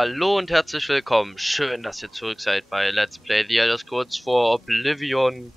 Hallo und herzlich willkommen. Schön, dass ihr zurück seid bei Let's Play The Elder Scrolls 4 Oblivion.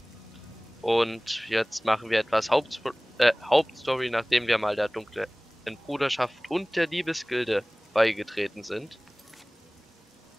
Und jetzt machen wir etwas Hauptsp äh, Hauptstory, nachdem wir mal der dunklen Bruderschaft und der Liebesgilde beigetreten sind.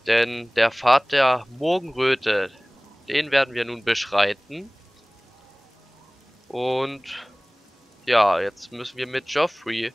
Denn der Pfad der Morgenröte, den werden wir nun beschreiten. Und ja, jetzt müssen wir mit Joffrey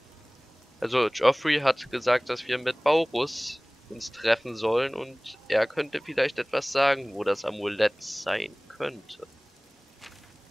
also Joffrey hat gesagt, dass wir mit Baurus uns treffen sollen und er könnte vielleicht etwas sagen, wo das Amulett sein könnte.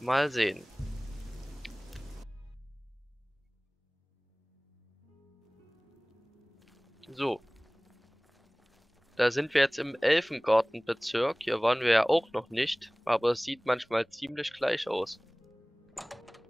Mal sehen. So. Da sind wir jetzt im Elfengartenbezirk. Hier waren wir ja auch noch nicht, aber es sieht manchmal ziemlich gleich aus.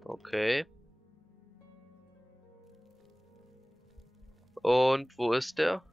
Okay. Und wo ist der?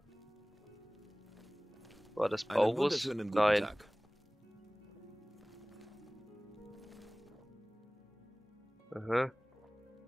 War das Baurus? Nein. Tag. Aha.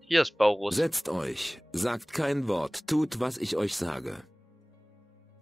Hier ist Baurus. Setzt euch, sagt kein Wort, tut, was ich euch sage.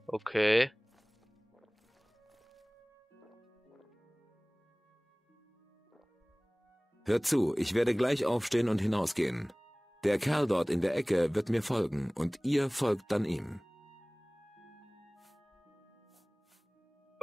Okay. Hört zu, ich werde gleich aufstehen und hinausgehen. Der Kerl dort in der Ecke wird mir folgen und ihr folgt dann ihm.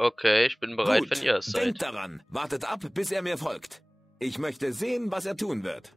Okay, ich bin bereit, Gut, wenn ihr es seid. Denkt daran, wartet ab, bis er mir folgt. Ich möchte sehen, was er tun wird.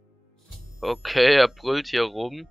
Okay, er brüllt hier rum.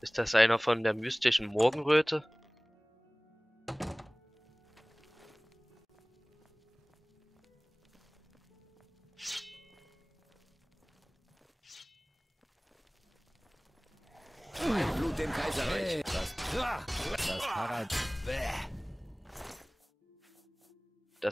Ist das einer von der mystischen Morgenröte?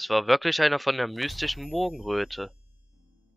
Das war wirklich einer von der mystischen Morgenröte.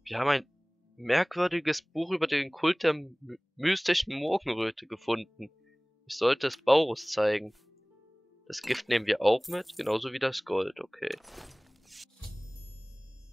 Wir haben ein merkwürdiges Buch über den Kult der mystischen Morgenröte gefunden. Ich sollte es Baurus zeigen. Das Gift nehmen wir auch mit, genauso wie das Gold, okay.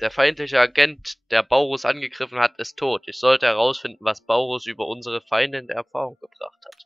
Der feindliche Agent, der Baurus angegriffen hat, ist tot. Ich sollte herausfinden, was Baurus über unsere Feinde in Erfahrung gebracht hat.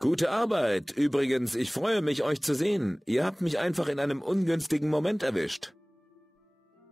Gute Arbeit. Übrigens, ich freue mich, euch zu sehen. Ihr habt mich einfach in einem ungünstigen Moment erwischt.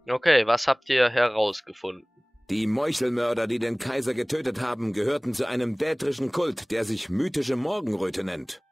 Okay, was habt ihr herausgefunden? Die Meuchelmörder, die den Kaiser getötet haben, gehörten zu einem dätrischen Kult, der sich mythische Morgenröte nennt.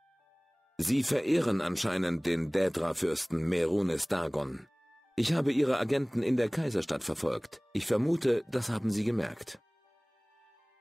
Sie verehren anscheinend den Dädra-Fürsten Merunes Dagon. Ich habe ihre Agenten in der Kaiserstadt verfolgt. Ich vermute, das haben sie gemerkt.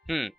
Hm.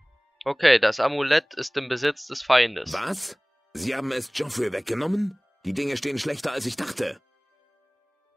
Okay, das Amulett ist im Besitz des Feindes. Was? Sie haben es Joffrey weggenommen? Die Dinge stehen schlechter, als ich dachte.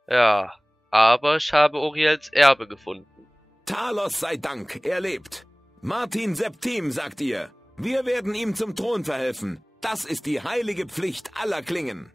Ja, aber ich habe Oriels Erbe gefunden. Talos sei Dank, er lebt. Martin Septim, sagt ihr. Wir werden ihm zum Thron verhelfen. Das ist die heilige Pflicht aller Klingen.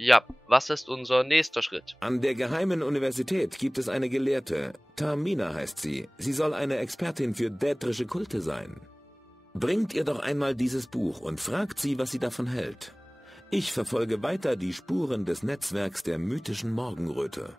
Ja, was ist unser nächster Schritt? An der Geheimen Universität gibt es eine Gelehrte. Tamina heißt sie. Sie soll eine Expertin für dätrische Kulte sein. Bringt ihr doch einmal dieses Buch und fragt sie, was sie davon hält. Ich verfolge weiter die Spuren des Netzwerks der mythischen Morgenröte.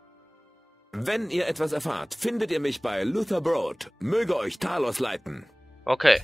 Wenn ihr etwas erfahrt, findet ihr mich bei Luther Broad. Möge euch Talos leiten. Okay.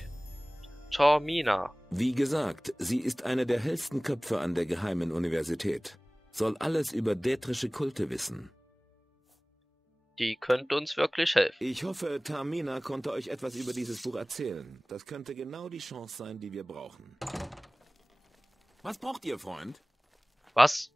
Tormina. Wie gesagt, sie ist eine der hellsten Köpfe an der Geheimen Universität soll alles über dätrische Kulte wissen. Die könnte uns wirklich helfen. Ich hoffe, Tamina konnte euch etwas über dieses Buch erzählen. Das könnte genau die Chance sein, die wir brauchen. Was braucht ihr, Freund? Was?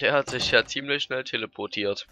Der hat sich ja ziemlich schnell teleportiert.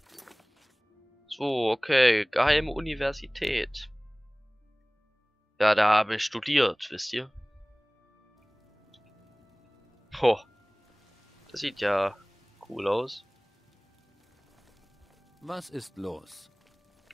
So, okay. Geheime Universität. Ja, da habe ich studiert, wisst ihr? Boah. Das sieht ja cool aus. Was ist los?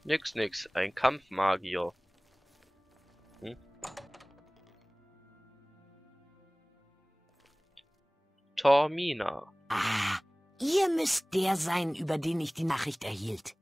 Nix, nix. Ein Kampfmagier. Hm? Tormina. Ah, ihr müsst der sein, über den ich die Nachricht erhielt.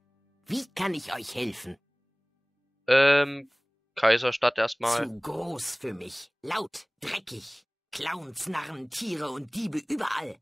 Wie kann ich euch helfen? Ähm, Kaiserstadt erstmal. Zu groß für mich. Laut, dreckig. Clowns, Narren, Tiere und Diebe überall.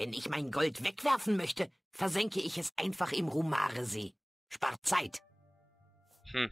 Wenn ich mein Gold wegwerfen möchte, versenke ich es einfach im Rumare-See. Spart Zeit. Hm.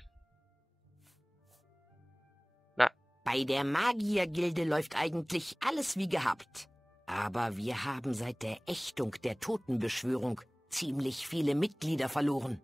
Bei der Magiergilde läuft eigentlich alles wie gehabt. Aber wir haben seit der Ächtung der Totenbeschwörung ziemlich viele Mitglieder verloren.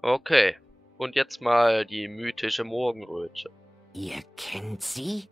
Okay. Und jetzt mal die mythische Morgenröte. Ihr kennt sie?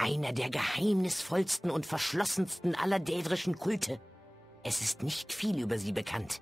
Einer der geheimnisvollsten und verschlossensten aller dädrischen Kulte. Es ist nicht viel über sie bekannt.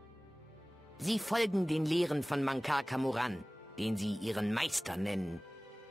Sie folgen den Lehren von Mankar Kamuran, den sie ihren Meister nennen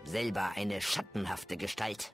selber eine schattenhafte Gestalt.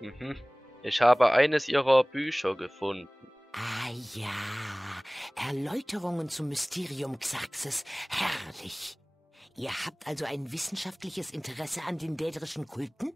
Mhm. Ich habe eines ihrer Bücher gefunden. Ah ja, Erläuterungen zum Mysterium Xarxes, herrlich. Ihr habt also ein wissenschaftliches Interesse an den dädrischen Kulten?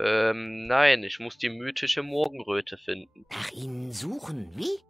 Ähm, nein, ich muss die mythische Morgenröte finden. Nach ihnen suchen, wie?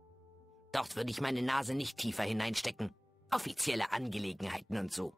Dort würde ich meine Nase nicht tiefer hineinstecken. Offizielle Angelegenheiten und so.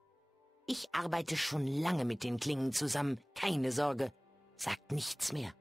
Ich arbeite schon lange mit den Klingen zusammen, keine Sorge. Sagt nichts mehr.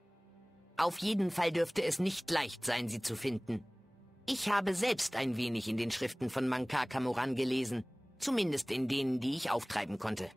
Auf jeden Fall dürfte es nicht leicht sein, sie zu finden. Ich habe selbst ein wenig in den Schriften von Mankar Kamuran gelesen, zumindest in denen, die ich auftreiben konnte.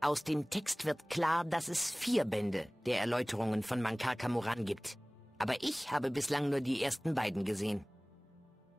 Aus dem Text wird klar, dass es vier Bände der Erläuterungen von Mankar Kamuran gibt. Aber ich habe bislang nur die ersten beiden gesehen.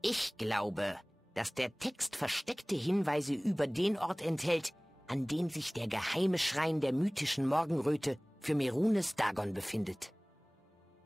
Ich glaube, dass der Text versteckte Hinweise über den Ort enthält, an dem sich der geheime Schrein der mythischen Morgenröte für Merunes Dagon befindet.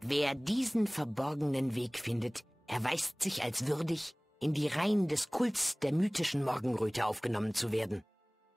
Wer diesen verborgenen Weg findet, erweist sich als würdig, in die Reihen des Kults der mythischen Morgenröte aufgenommen zu werden.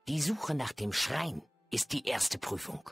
Die Suche nach dem Schrein ist die erste Prüfung.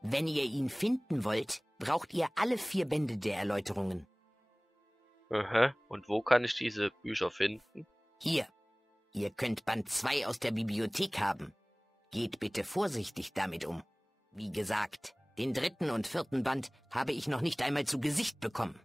Wenn ihr ihn finden wollt, braucht ihr alle vier Bände der Erläuterungen. Aha, und wo kann ich diese Bücher finden? Hier. Ihr könnt Band 2 aus der Bibliothek haben. Geht bitte vorsichtig damit um. Wie gesagt, den dritten und vierten Band habe ich noch nicht einmal zu Gesicht bekommen.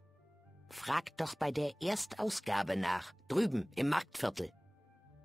Fragt doch bei der Erstausgabe nach, drüben im Marktviertel.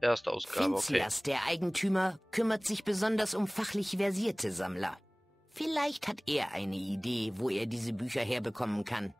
Erstausgabe, okay. Finzias, der Eigentümer, kümmert sich besonders um fachlich versierte Sammler. Vielleicht hat er eine Idee, wo er diese Bücher herbekommen kann.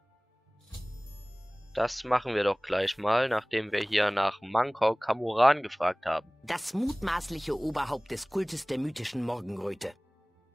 Das machen wir doch gleich mal, nachdem wir hier nach Mankau Kamuran gefragt haben. Das mutmaßliche Oberhaupt des Kultes der mythischen Morgenröte.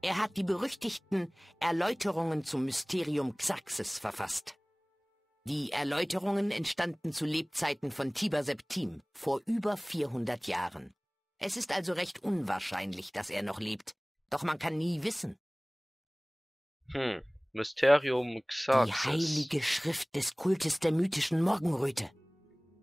Er hat die berüchtigten Erläuterungen zum Mysterium Xarxes verfasst. Die Erläuterungen entstanden zu Lebzeiten von Tiber Septim vor über 400 Jahren. Es ist also recht unwahrscheinlich, dass er noch lebt. Doch man kann nie wissen. Hm, Mysterium Xarxes. Die heilige Schrift des Kultes der mythischen Morgenröte.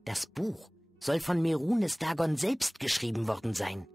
Das Buch soll von Merunes Dagon selbst geschrieben worden sein.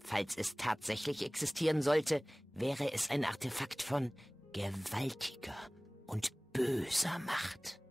Falls es tatsächlich existieren sollte, wäre es ein Artefakt von gewaltiger und böser Macht.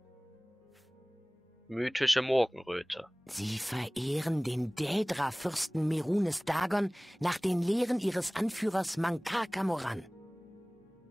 Mythische Morgenröte. Sie verehren den Dädra-Fürsten Merunes Dagon nach den Lehren ihres Anführers Mankar Moran.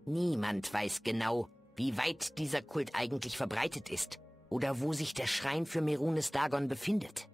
Niemand weiß genau, wie weit dieser Kult eigentlich verbreitet ist oder wo sich der Schrein für Merunes Dagon befindet.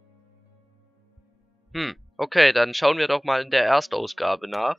Hm, okay, dann schauen wir doch mal in der Erstausgabe nach.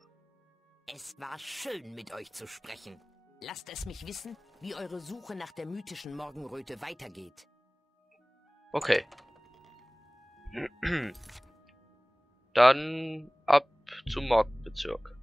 Es war schön, mit euch zu sprechen. Lasst es mich wissen, wie eure Suche nach der mythischen Morgenröte weitergeht. Okay. Dann ab zum Marktbezirk.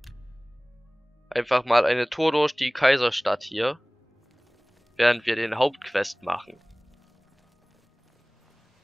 Einfach mal eine Tour durch die Kaiserstadt hier. Während wir den Hauptquest machen.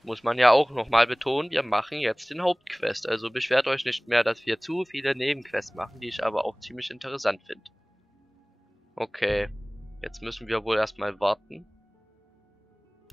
Muss man ja auch nochmal betonen, wir machen jetzt den Hauptquest. Also beschwert euch nicht mehr, dass wir zu viele Nebenquests machen, die ich aber auch ziemlich interessant finde. Okay. Jetzt müssen wir wohl erstmal warten.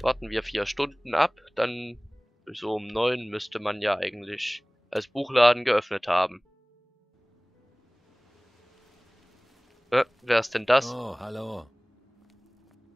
Warten wir vier Stunden ab, dann so um neun müsste man ja eigentlich als Buchladen geöffnet haben. Äh, wer ist denn das? Oh, hallo.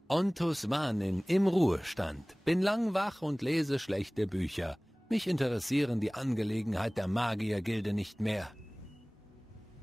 Ontus Manin im Ruhestand. Bin lang wach und lese schlechte Bücher. Mich interessieren die Angelegenheit der Magiergilde nicht mehr.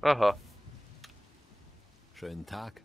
Aha. Schönen Tag.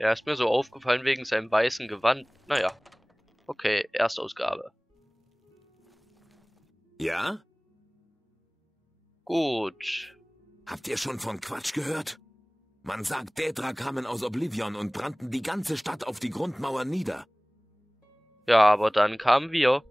Er ist mir so aufgefallen wegen seinem weißen Gewand. Naja. Okay, Erstausgabe. Ja? Gut. Habt ihr schon von Quatsch gehört? Man sagt, Dädra kamen aus Oblivion und brannten die ganze Stadt auf die Grundmauer nieder. Ja, aber dann kamen wir.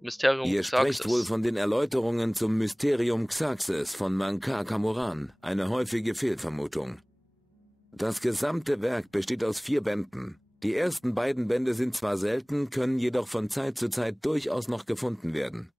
Mysterium Ihr Xaxis. sprecht wohl von den Erläuterungen zum Mysterium Xaxis von Mankar Kamoran, eine häufige Fehlvermutung. Das gesamte Werk besteht aus vier Bänden. Die ersten beiden Bände sind zwar selten, können jedoch von Zeit zu Zeit durchaus noch gefunden werden.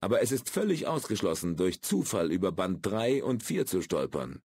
Aber es ist völlig ausgeschlossen, durch Zufall über Band 3 und 4 zu stolpern.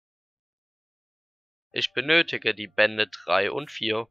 Ich benötige die Bände 3 und 4.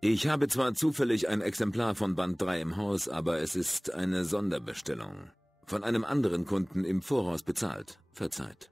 Ich habe zwar zufällig ein Exemplar von Band 3 im Haus, aber es ist eine Sonderbestellung. Von einem anderen Kunden im Voraus bezahlt. Verzeiht.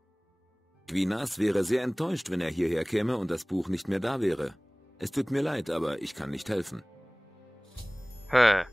Quinas wäre sehr enttäuscht, wenn er hierher käme und das Buch nicht mehr da wäre. Es tut mir leid, aber ich kann nicht helfen. Hm.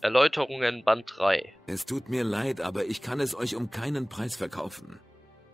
Erläuterungen Band 3. Es tut mir leid, aber ich kann es euch um keinen Preis verkaufen.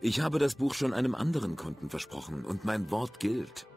Ich habe das Buch schon einem anderen Kunden versprochen und mein Wort gilt.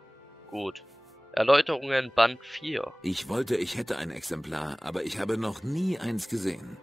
Gut. Erläuterungen Band 4. Ich wollte, ich hätte ein Exemplar, aber ich habe noch nie eins gesehen.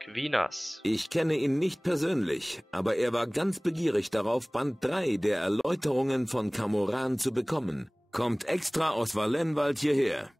Quinas. Ich kenne ihn nicht persönlich, aber er war ganz begierig darauf, Band 3 der Erläuterungen von Kamoran zu bekommen. Kommt extra aus Valenwald hierher.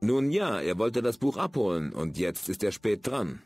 Nun ja, er wollte das Buch abholen und jetzt ist er spät dran.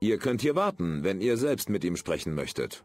Ihr könnt hier warten, wenn ihr selbst mit ihm sprechen möchtet.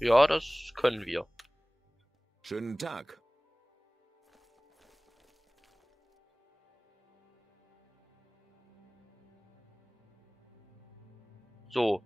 Ja, das können wir. Schönen Tag. So.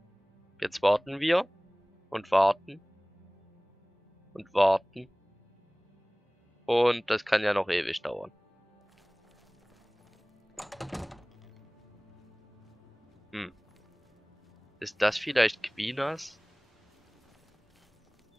Jetzt warten wir. Und warten. Und warten. Und das kann ja noch ewig dauern. Hm. Ist das vielleicht Quinas?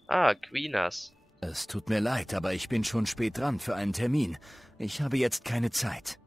Ah, Quinas. Es tut mir leid, aber ich bin schon spät dran für einen Termin. Ich habe jetzt keine Zeit.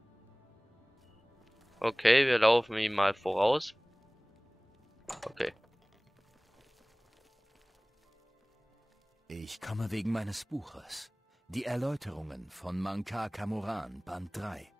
Okay, wir laufen ihm mal voraus. Okay. Ich komme wegen meines Buches. Die Erläuterungen von Mankar Kamoran, Band 3.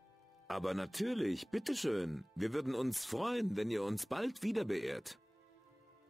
Aber natürlich, bitteschön. Wir würden uns freuen, wenn ihr uns bald wieder beehrt.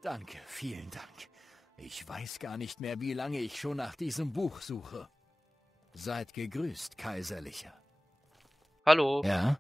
Danke, vielen Dank. Ich weiß gar nicht mehr, wie lange ich schon nach diesem Buch suche. Seid gegrüßt, Kaiserlicher. Hallo. Ja?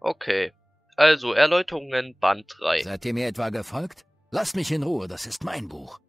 Okay. Also, Erläuterungen Band 3. Seid ihr mir etwa gefolgt? Lasst mich in Ruhe, das ist mein Buch.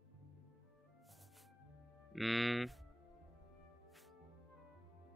Hm.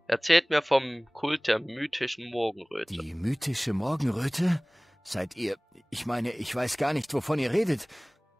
Erzählt mir vom Kult der mythischen Morgenröte. Die mythische Morgenröte? Seid ihr... Ich meine, ich weiß gar nicht, wovon ihr redet.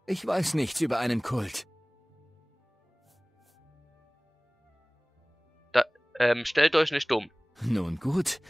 Ich weiß nichts über einen Kult. Ähm, stellt euch nicht dumm. Nun gut.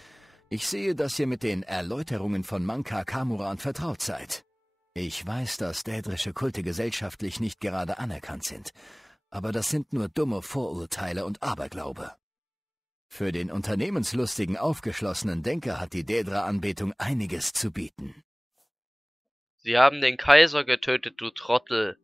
Ich sehe, dass ihr mit den Erläuterungen von Manka Kamuran vertraut seid. Ich weiß, dass dädrische Kulte gesellschaftlich nicht gerade anerkannt sind. Aber das sind nur dumme Vorurteile und Aberglaube. Für den unternehmenslustigen, aufgeschlossenen Denker hat die Dädra-Anbetung einiges zu bieten. Sie haben den Kaiser getötet, du Trottel.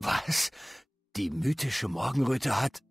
Was? Die mythische Morgenröte hat...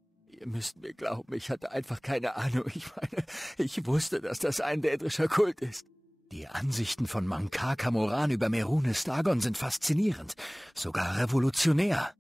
Ihr müsst mir glauben, ich hatte einfach keine Ahnung. Ich meine, ich wusste, dass das ein dädrischer Kult ist. Die Ansichten von Mankar Kamoran über Merunes Dagon sind faszinierend, sogar revolutionär.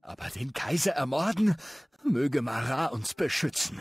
Aber den Kaiser ermorden? Möge Mara uns beschützen.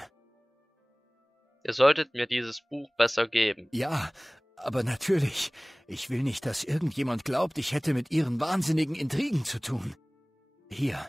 Ihr solltet mir dieses Buch besser geben. Ja, aber natürlich. Ich will nicht, dass irgendjemand glaubt, ich hätte mit ihren wahnsinnigen Intrigen zu tun. Hier,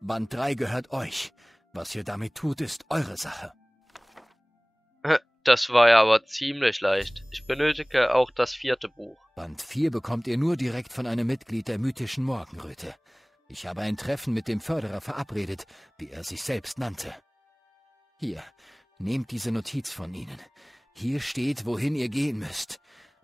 Band 3 gehört euch. Was ihr damit tut, ist eure Sache. Das war ja aber ziemlich leicht. Ich benötige auch das vierte Buch. Band 4 bekommt ihr nur direkt von einem Mitglied der mythischen Morgenröte. Ich habe ein Treffen mit dem Förderer verabredet, wie er sich selbst nannte. Hier, nehmt diese Notiz von Ihnen. Hier steht, wohin ihr gehen müsst.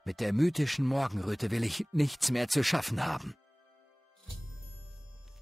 Mit der mythischen Morgenröte will ich nichts mehr zu schaffen haben.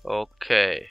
Okay.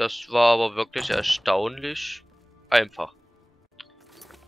Das war aber wirklich erstaunlich einfach.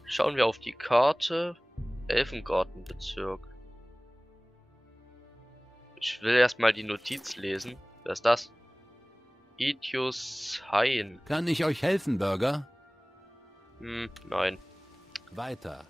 Schauen wir auf die Karte. Elfengartenbezirk. Ich will erstmal die Notiz lesen. Wer ist das? Itius Hain. Kann ich euch helfen, Bürger? Hm, nein. Weiter.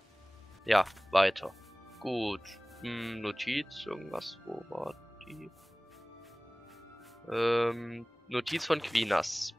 Ja, weiter. Gut. Hm, Notiz, irgendwas, wo war die? Ähm, Notiz von Quinas.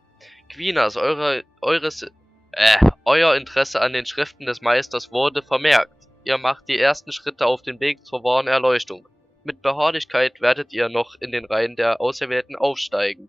Quinas, eure, eures Äh, euer Interesse an den Schriften des Meisters wurde vermerkt. Ihr macht die ersten Schritte auf den Weg zur wahren Erleuchtung. Mit Beharrlichkeit werdet ihr noch in den Reihen der Auserwählten aufsteigen.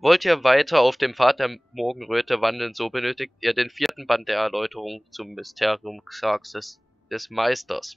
Wollt ihr weiter auf dem Pfad der Morgenröte wandeln, so benötigt ihr den vierten Band der Erläuterung zum Mysterium Xarxes des Meisters.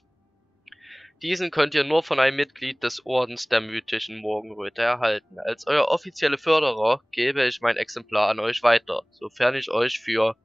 Diesen könnt ihr nur von einem Mitglied des Ordens der mythischen Morgenröte erhalten. Als euer offizielle Förderer gebe ich mein Exemplar an euch weiter, sofern ich euch für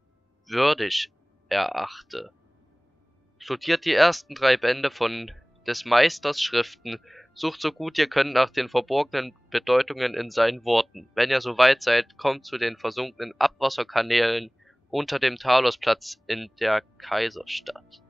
würdig erachte. Studiert die ersten drei Bände von des Meisters Schriften, sucht so gut ihr könnt nach den verborgenen Bedeutungen in seinen Worten. Wenn ihr soweit seid, kommt zu den versunkenen Abwasserkanälen unter dem Talosplatz in der Kaiserstadt.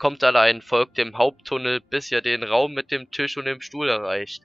Kommt allein, folgt dem Haupttunnel, bis ihr den Raum mit dem Tisch und dem Stuhl erreicht.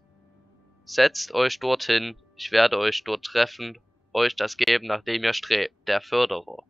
Setzt euch dorthin, ich werde euch dort treffen, euch das geben, nachdem ihr strebt, der Förderer.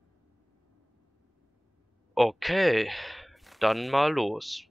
Okay, dann mal los.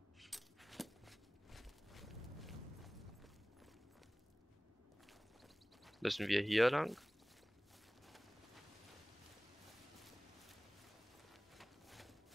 Müssen wir hier lang?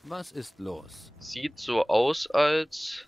Was ist los? Sieht so aus, als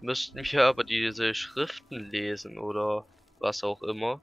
müssten wir aber diese Schriften lesen oder was auch immer.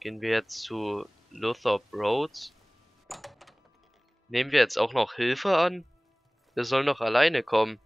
Gehen wir jetzt zu Luther Rhodes. Nehmen wir jetzt auch noch Hilfe an? Wir sollen doch alleine kommen.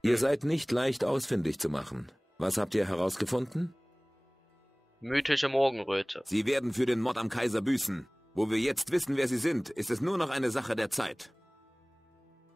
Ihr seid nicht leicht ausfindig zu machen. Was habt ihr herausgefunden? Mythische Morgenröte. Sie werden für den Mord am Kaiser büßen. Wo wir jetzt wissen, wer sie sind, ist es nur noch eine Sache der Zeit.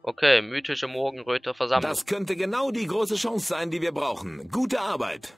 Okay, mythische Morgenröte Versammlung. Das könnte genau die große Chance sein, die wir brauchen. Gute Arbeit.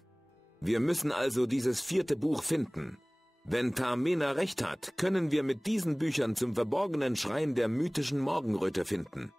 Wir müssen also dieses vierte Buch finden. Wenn Tamena recht hat, können wir mit diesen Büchern zum verborgenen Schrein der mythischen Morgenröte finden.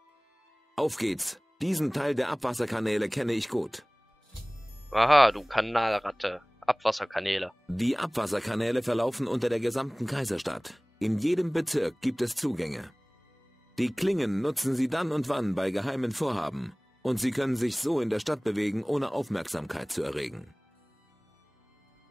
Auf geht's. Diesen Teil der Abwasserkanäle kenne ich gut. Aha, du Kanalratte. Abwasserkanäle. Die Abwasserkanäle verlaufen unter der gesamten Kaiserstadt. In jedem Bezirk gibt es Zugänge. Die Klingen nutzen sie dann und wann bei geheimen Vorhaben. Und sie können sich so in der Stadt bewegen, ohne Aufmerksamkeit zu erregen.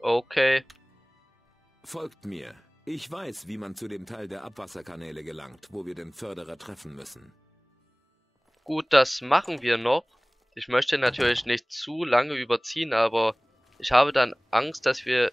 Okay. Folgt mir. Ich weiß, wie man zu dem Teil der Abwasserkanäle gelangt, wo wir den Förderer treffen müssen. Gut, das machen wir noch. Ich möchte natürlich nicht zu lange überziehen, aber ich habe dann Angst, dass wir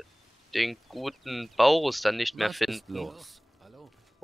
den guten Baurus dann nicht mehr finden.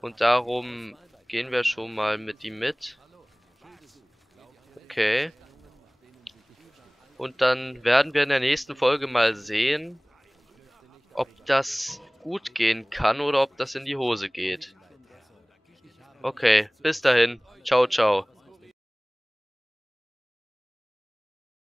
Und darum gehen wir schon mal mit ihm mit. Okay. Und dann werden wir in der nächsten Folge mal sehen, ob das gut gehen kann oder ob das in die Hose geht. Okay, bis dahin. Ciao, ciao.